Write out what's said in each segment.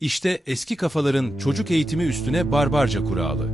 İşte eski kafaların çocuk eğitimi üstüne barbarca kuralı.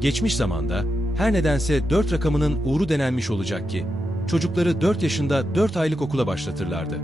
Geçmiş zamanda her nedense 4 rakamının uğru denenmiş olacak ki çocukları 4 yaşında 4 aylık okula başlatırlardı.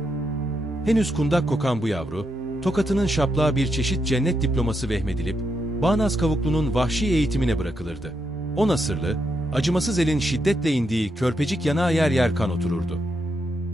Henüz kundak kokan bu yavru, tokatının şaplağı bir çeşit cennet diploması vehmedilip Bağnaz Kavuklu'nun vahşi eğitimine bırakılırdı. O nasırlı, acımasız elin şiddetle indiği körpecik yanağa yer yer kan otururdu.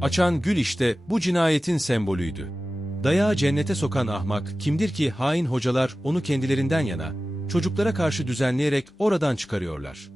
Açan gül işte bu cinayetin sembolüydü. Dayağı cennete sokan ahmak kimdir ki hain hocalar onu kendilerinden yana, çocuklara karşı düzenleyerek oradan çıkarıyorlar.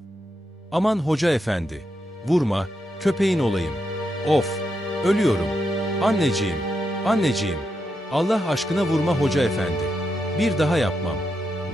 Aman hoca efendi, vurma, köpeğin olayım. Of, ölüyorum. Anneciğim, anneciğim, Allah aşkına vurma hoca efendi. Bir daha yapmam.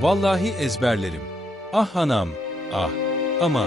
Vallahi ezberlerim. Ah anam, ah. Ama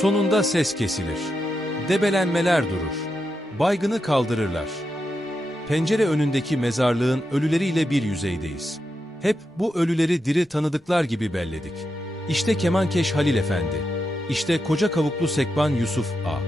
sonunda ses kesilir. Debelenmeler durur. Baygını kaldırırlar. Pencere önündeki mezarlığın ölüleriyle bir yüzeydeyiz. Hep bu ölüleri diri tanıdıklar gibi belledik. İşte Kemankeş Halil Efendi. İşte koca kavuklu Sekban Yusuf A.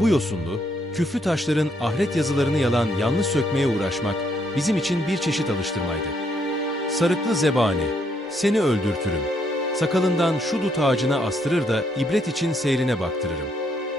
Bu yosunlu, küflü taşların ahiret yazılarını yalan yanlış sökmeye uğraşmak bizim için bir çeşit alıştırmaydı. Sarıklı zebani, seni öldürtürüm. Sakalından şu dut ağacına astırır da ibret için seyrine baktırırım.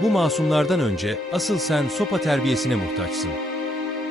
Bu masumlardan önce asıl sen sopa terbiyesine muhtaçsın.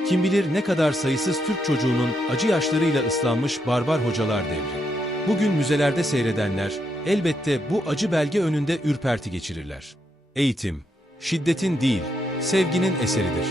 Kim bilir ne kadar sayısız Türk çocuğunun acı yaşlarıyla ıslanmış barbar hocalar devri. Bugün müzelerde seyredenler elbette bu acı belge önünde ürperti geçirirler. Eğitim, şiddetin değil, sevginin eseridir.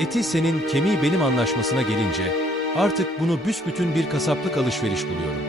Eti senin kemiği benim anlaşmasına gelince artık bunu büsbütün bir kasaplık alışveriş buluyorum.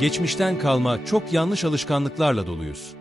Geçmişten kalma çok yanlış alışkanlıklarla doluyuz.